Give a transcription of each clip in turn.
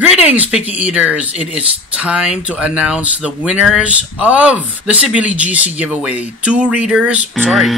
Greetings, picky eaters! It is time to announce the winners of the Sibili GC giveaway. Two readers, sorry,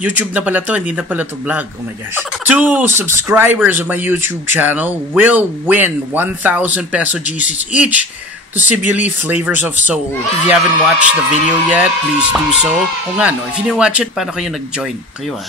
YouTube na pala to, hindi na pala to vlog. Oh my gosh. Two subscribers of my YouTube channel will win 1,000 peso GCs each to Sibuli Flavors of Soul. If you haven't watched the video yet, please do so. O nga no, if you didn't watch it, paano kayo nag-join? Kayo ah.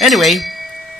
Anyway,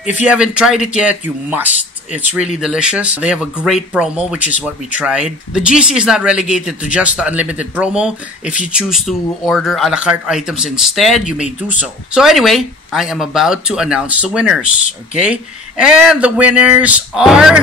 if you haven't tried it yet, you must. It's really delicious. They have a great promo, which is what we tried. The GC is not relegated to just the unlimited promo. If you choose to order a la carte items instead, you may do so. So anyway, I am about to announce the winners, okay? And the winners are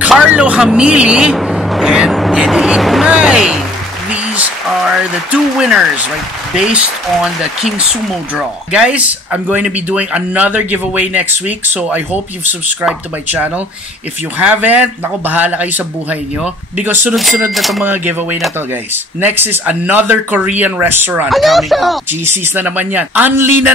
Carlo Hamili and Eddie May. These are the two winners, right, based on the King Sumo draw. Guys, I'm going to be doing another giveaway next week, so I hope you've subscribed to my channel. If you haven't, nako, bahala kayo sa buhay nyo. Because sunod-sunod na itong mga giveaway na to, guys. Next is another Korean restaurant coming up. GCs na naman yan. Unli na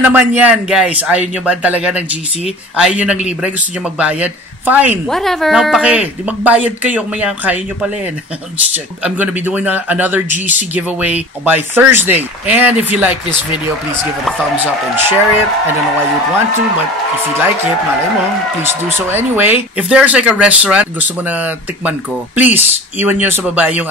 naman yan, guys. Ayaw nyo ba talaga ng GC? Ayaw nyo ng libre? Gusto nyo magbayad? Fine. Whatever. Now, pake. Di magbayad kayo kung may kaya nyo pala yan. Just check. I'm gonna be doing a, another GC giveaway by Thursday. And if you like this video, please give it a thumbs up and share it. I don't know why you'd want to, but if you like it, malay mo, please do so anyway. If there's like a restaurant, gusto mo na tikman ko, please, iwan nyo sa baba yung,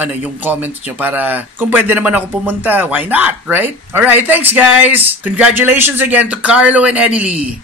ano, yung comment nyo para kung pwede naman ako pumunta, why not, right? Alright, thanks guys! Congratulations again to Carlo and Eddie Lee.